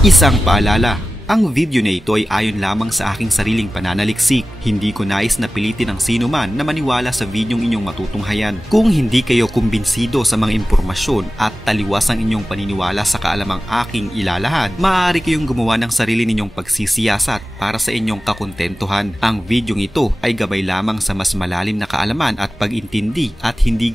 Isang paalala, ang video na ito ay ayon lamang sa aking sariling pananaliksik. Hindi ko nais na pilitin ang sino man na maniwala sa videong inyong matutunghayan. Kung hindi kayo kumbinsido sa mga impormasyon at taliwas ang inyong paniniwala sa kaalamang aking ilalahad, maaari kayong gumawa ng sarili ninyong pagsisiyasat para sa inyong kakontentuhan. Ang videong ito ay gabay lamang sa mas malalim na kaalaman at pag-intindi at hindi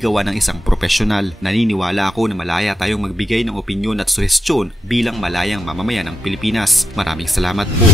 gawa ng isang profesional. Naniniwala ako na malaya tayong magbigay ng opinyon at suhestyon bilang malayang mamamayan ng Pilipinas. Maraming salamat po.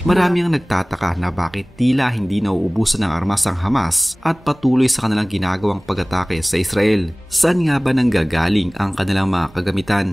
Marami ang nagtataka na bakit tila hindi nauubusan ng armas ang Hamas at patuloy sa kanilang ginagawang pag-atake sa Israel. Saan nga ba nanggagaling ang kanilang mga kagamitan?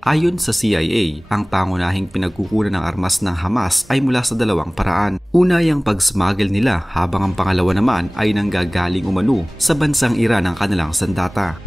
Ayon sa CIA, ang pangunahing pinagkukunan ng armas ng Hamas ay mula sa dalawang paraan. Una ay ang pag-smuggle nila habang ang pangalawa naman ay nanggagaling umano sa bansang Iran ang kanilang sandata.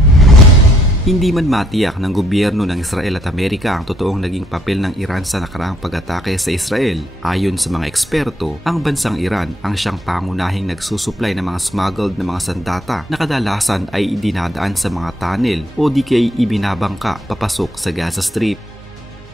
Hindi man matiyak ng gobyerno ng Israel at Amerika ang totoong naging papel ng Iran sa nakaraang pag-atake sa Israel. Ayon sa mga eksperto, ang bansang Iran ang siyang pangunahing nagsusuplay ng mga smuggled na mga sandata na kadalasan ay idinadaan sa mga tunnel o di kay ibinabangka papasok sa Gaza Strip.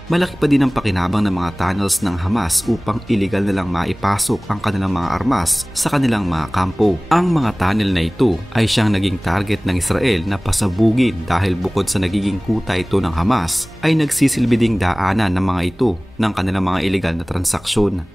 Malaki pa din ang pakinabang ng mga tunnels ng Hamas upang iligal na lang maipasok ang kanilang mga armas sa kanilang mga kampo. Ang mga tunnel na ito ay siyang naging target ng Israel na pasabugin dahil bukod sa nagiging kuta ito ng Hamas ay nagsisilbi daanan ng mga ito ng kanilang mga illegal na transaksyon.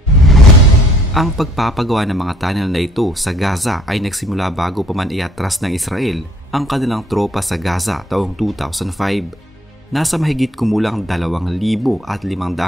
Ang pagpapagawa ng mga tunnel na ito sa Gaza ay nagsimula bago pa man iatras ng Israel ang kanilang tropa sa Gaza taong 2005 nasa mahigit kumulang 2,500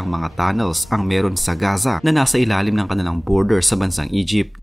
mga tunnels ang meron sa Gaza na nasa ilalim ng kanilang border sa bansang Egypt.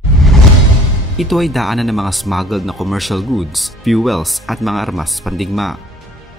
Ito ay daanan ng mga smuggled na commercial goods, fuels at mga armas pandigma.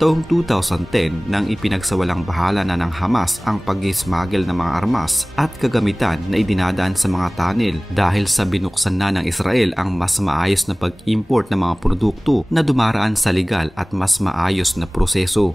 Taong 2010 nang ipinagsawalang bahala na ng Hamas ang pag-smuggle ng mga armas at kagamitan na idinadaan sa mga tunnel dahil sa binuksan na ng Israel ang mas maayos na pag-import ng mga produkto na dumaraan sa legal at mas maayos na proseso.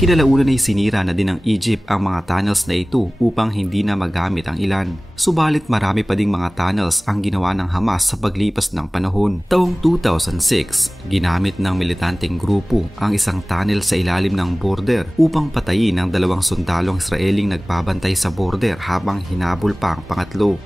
Kinalaunan ay sinira na din ng Egypt ang mga tunnels na ito upang hindi na magamit ang ilan. Subalit marami pa ding mga tunnels ang ginawa ng Hamas sa paglipas ng panahon. Taong 2006, ginamit ng militanteng grupo ang isang tunnel sa ilalim ng border upang patayin ang dalawang sundalong Israeling nagbabantay sa border habang hinabol pa ang pangatlo.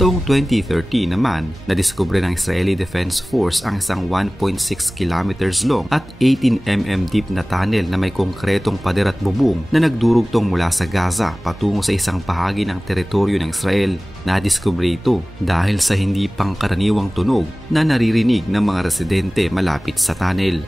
Taong 2013 naman, nadiskubre ng Israeli Defense Force ang isang 1.6 kilometers long at 18 mm deep na tunnel na may konkretong pader at bubong na nagdurugtong mula sa Gaza patungo sa isang bahagi ng teritoryo ng Israel. Nadiskubre ito dahil sa hindi pangkaraniwang tunog na naririnig ng mga residente malapit sa tunnel.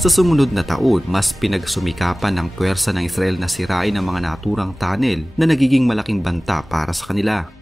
Sa sumunod na taon, mas pinagsumikapan ng puwersa ng Israel na sirain ang mga naturang tunnel na nagiging malaking banta para sa kanila.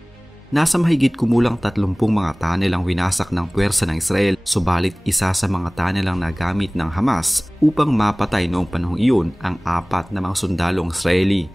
Nasa mahigit kumulang 30 mga tunnel ang winasak ng puwersa ng Israel, subalit isa sa mga tunnel ang nagamit ng Hamas upang mapatay noong panahong iyon ang apat na mga sundalong Israeli.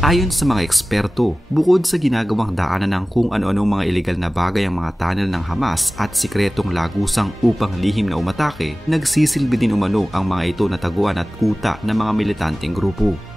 Ayon sa mga eksperto, bukod sa ginagawang daanan ng kung ano-anong mga ilegal na bagay ang mga tunnel ng Hamas at sikretong lagusang upang lihim na umatake, nagsisilbi din umano ang mga ito na taguan at kuta ng mga militanteng grupo.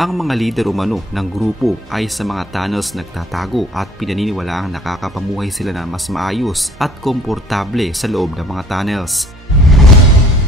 Ang mga leader umano ng grupo ay sa mga tunnels nagtatago at pinaniniwalaang nakakapamuhay sila na mas maayos at komportable sa loob ng mga tunnels.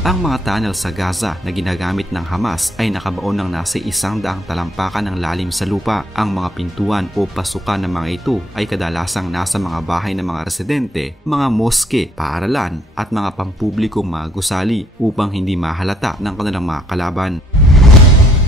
Ang mga tunnel sa Gaza na ginagamit ng Hamas ay nakabaon ng nasa isang daang talampakan ng lalim sa lupa. Ang mga pintuan o pasukan ng mga ito ay kadalasang nasa mga bahay ng mga residente, mga moske, paaralan at mga pampublikong mga gusali upang hindi mahalata ng kanilang mga kalaban.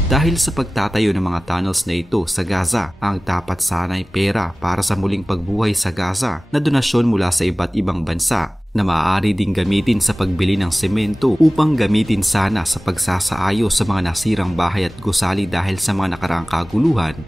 Dahil sa pagtatayo ng mga tunnels na ito sa Gaza, ang dapat sana ay pera para sa muling pagbuhay sa Gaza na donasyon mula sa iba't ibang bansa na maaari ding gamitin sa pagbili ng semento upang gamitin sana sa pagsasaayos sa mga nasirang bahay at gusali dahil sa mga nakaraang kaguluhan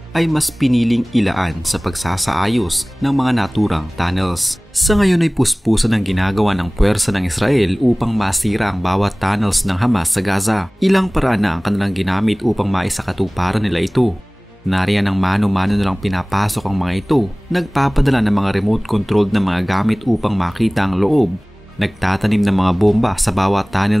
ay mas piniling ilaan sa pagsasaayos ng mga naturang tunnels. Sa ngayon ay puspusan ang ginagawa ng puwersa ng Israel upang masira ang bawat tunnels ng Hamas sa Gaza. Ilang paraan na ang kanilang ginamit upang maisakatuparan nila ito. Nariyan ang mano-mano nilang pinapasok ang mga ito. Nagpapadala ng mga remote-controlled na mga gamit upang makita ang loob Nagtatanim ng mga bomba sa bawat tunnel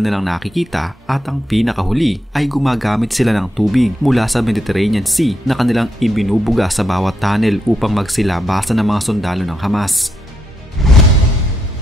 nilang nakikita at ang pinakahuli ay gumagamit sila ng tubig mula sa Mediterranean Sea na kanilang ibinubuga sa bawat tunnel upang magsilabasan ng mga sundalo ng Hamas.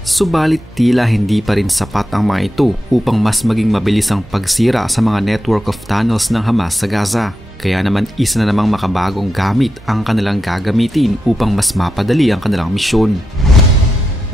Subalit tila hindi pa rin sapat ang mga ito upang mas maging mabilis ang pagsira sa mga network of tunnels ng Hamas sa Gaza. Kaya naman isa na namang makabagong gamit ang kanilang gagamitin upang mas mapadali ang kanilang misyon.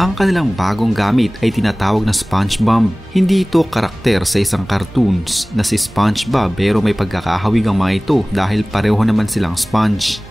Ang kanilang bagong gamit ay tinatawag na SpongeBob. Hindi ito karakter sa isang cartoons na si SpongeBob pero may pagkakahawig ang mga ito dahil pareho naman silang sponge.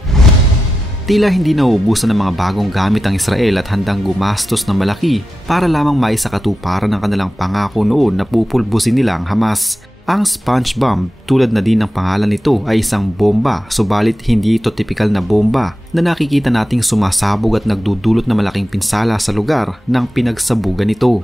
Tila hindi nauubusan ng mga bagong gamit ang Israel at handang gumastos ng malaki para lamang maisakatuparan ng kanilang pangako noon na pupulbusin nila ang Hamas. Ang sponge bomb tulad na din ng pangalan nito ay isang bomba subalit hindi ito tipikal na bomba na nakikita nating sumasabog at nagdudulot ng malaking pinsala sa lugar ng pinagsabugan nito.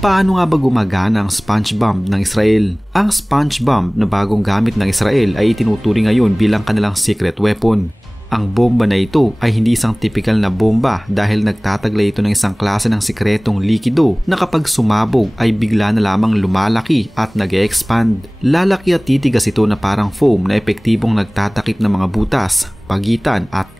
Paano nga ba gumagana ang sponge bomb ng Israel? Ang sponge bomb na bagong gamit ng Israel ay itinuturing ngayon bilang kanilang secret weapon ang bomba na ito ay hindi isang typical na bomba dahil nagtataglay ito ng isang klase ng sikretong likido na kapag sumabog ay bigla na lamang lumalaki at nag expand Lalaki at titigas ito na parang foam na epektibong nagtatakip ng mga butas, pagitan at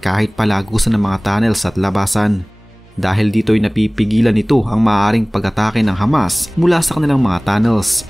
kahit palagusan ng mga tunnels at labasan. Dahil dito ay napipigilan nito ang maaaring pag-atake ng Hamas mula sa kanilang mga tunnels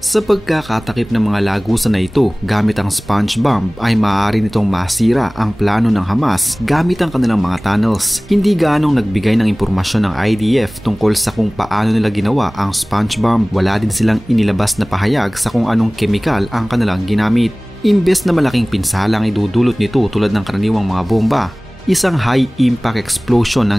sa pagkakatakip ng mga lagusan na ito gamit ang sponge bomb ay maaari nitong masira ang plano ng Hamas gamit ang kanilang mga tunnels. Hindi ganong nagbigay ng impormasyon ng IDF tungkol sa kung paano nila ginawa ang sponge bomb. Wala din silang inilabas na pahayag sa kung anong kemikal ang kanilang ginamit. Imbes na malaking pinsala ang idudulot nito tulad ng karaniwang mga bomba, Isang high impact explosion ang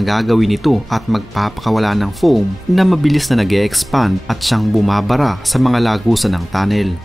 gagawin nito at magpapakawala ng foam na mabilis na nag expand at siyang bumabara sa mga lagusan ng tunnel.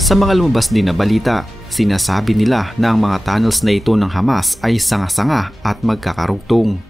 Sa mga lumabas din na balita, sinasabi nila na ang mga tunnels na ito ng Hamas ay sanga-sanga at magkakarugtong.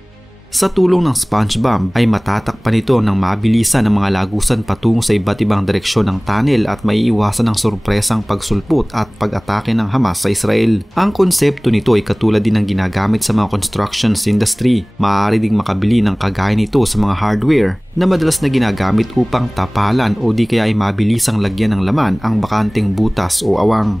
Sa tulong ng SpongeBob ay matatakpan ito ng mabilisan ng mga lagusan patungo sa iba't ibang direksyon ng tunnel at maiiwasan ng sorpresang pagsulpot at pag-atake ng Hamas sa Israel. Ang konsepto nito ay katulad din ng ginagamit sa mga constructions industry. Maaari ding makabili ng kagaya nito sa mga hardware na madalas na ginagamit upang tapalan o di kaya ay mabilisang lagyan ng laman ang bakanteng butas o awang.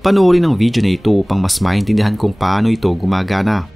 Panoorin ang video na ito upang mas maintindihan kung paano ito gumagana.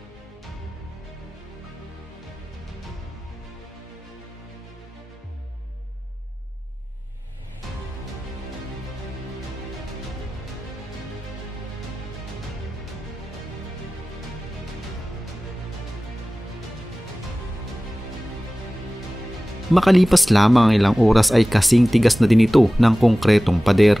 Makalipas lamang ang ilang oras ay kasing tigas na din ito ng konkretong pader.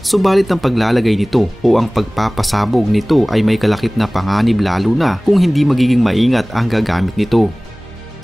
Subalit ang paglalagay nito o ang pagpapasabog nito ay may kalakip na panganib lalo na kung hindi magiging maingat ang gagamit nito.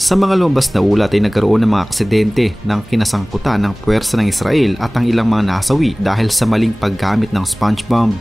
Sa mga lumabas na ulat ay nagkaroon ng mga aksidente ng kinasangkutan ng puwersa ng Israel at ang ilang mga nasawi dahil sa maling paggamit ng sponge bomb.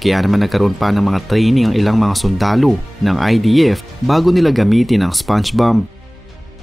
Kaya naman nagkaroon pa ng mga training ang ilang mga sundalo ng IDF bago nila gamitin ang sponge bomb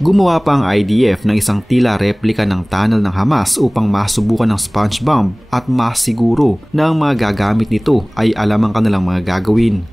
Gumawa pa ang IDF ng isang tila replika ng tunnel ng Hamas upang masubukan ng sponge bomb at masiguro na ang mga gagamit nito ay alam ang kanilang mga gagawin.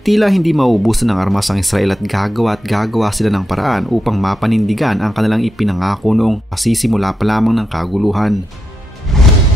Tila hindi maubusan ng armas ang Israel at gagawa at gagawa sila ng paraan upang mapanindigan ang kanilang ipinangako noong pasisimula pa lamang ng kaguluhan.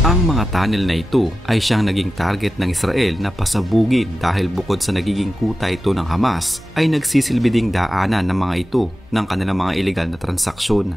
Ang mga tunnel na ito ay siyang naging target ng Israel na pasabugin dahil bukod sa nagiging kuta ito ng Hamas ay nagsisilbi daanan ng mga ito ng kanilang mga ilegal na transaksyon.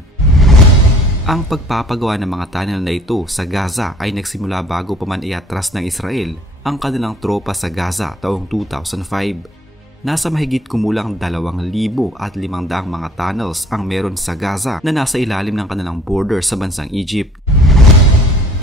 Ang pagpapagawa ng mga tunnel na ito sa Gaza ay nagsimula bago pa man iatras ng Israel ang kanilang tropa sa Gaza taong 2005. Nasa mahigit kumulang 2,000 at 500 mga tunnels ang meron sa Gaza na nasa ilalim ng kanilang border sa bansang Egypt.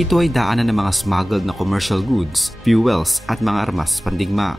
Ito ay daanan ng mga smuggled na commercial goods, fuels at mga armas pandigma.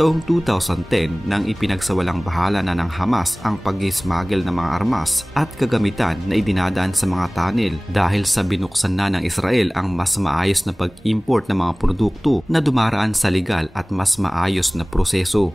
Taong 2010 nang ipinagsawalang bahala na ng Hamas ang pag-smuggle ng mga armas at kagamitan na idinadaan sa mga tunnel dahil sa binuksan na ng Israel ang mas maayos na pag-import ng mga produkto na dumaraan sa legal at mas maayos na proseso.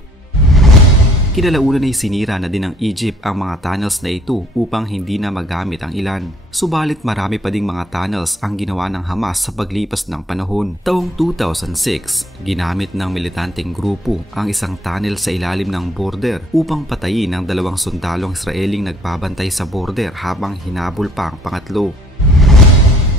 Kinalaunan ay sinira na din ng Egypt ang mga tunnels na ito upang hindi na magamit ang ilan. Subalit marami pa ding mga tunnels ang ginawa ng Hamas sa paglipas ng panahon. Taong 2006, ginamit ng militanteng grupo ang isang tunnel sa ilalim ng border upang patayin ang dalawang sundalong Israeling nagbabantay sa border habang hinabol pa ang pangatlo.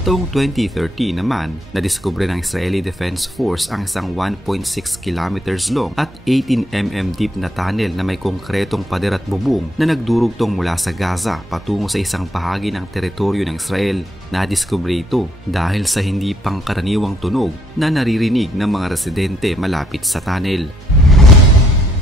Taong 2013 naman, nadiskubre ng Israeli Defense Force ang isang 1.6 kilometers long at 18 mm deep na tunnel na may konkretong pader at bubong na nagdurugtong mula sa Gaza patungo sa isang bahagi ng teritoryo ng Israel. Nadiskubre ito dahil sa hindi pangkaraniwang tunog na naririnig ng mga residente malapit sa tunnel.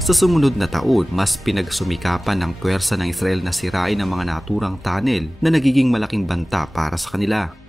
Sa sumunod na taon, mas pinagsumikapan ng puwersa ng Israel na sirain ang mga naturang tunnel na nagiging malaking banta para sa kanila.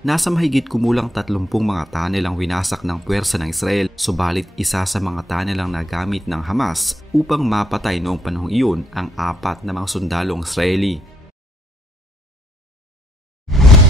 Nasa mahigit kumulang 30 mga tunnel ang winasak ng puwersa ng Israel, subalit isa sa mga tunnel ang nagamit ng Hamas upang mapatay noong panahong iyon ang apat na mga sundalong Israeli.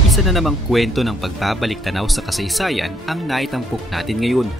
Isa na namang kwento ng pagbabalik tanaw sa kasaysayan ang naitampok natin ngayon.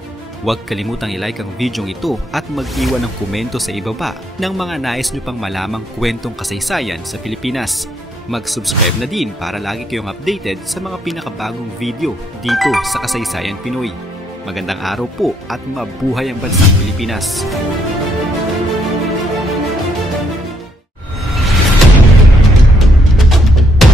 Huwag kalimutang i-like ang video ito at mag-iwan ng komento sa ibaba ng mga nais nyo pang malamang kwentong kasaysayan sa Pilipinas mag-subscribe na din para lagi kayong updated sa mga pinakabagong video dito sa Kasaysayan Pinoy. Magandang araw po at mabuhay ang bansang Pilipinas!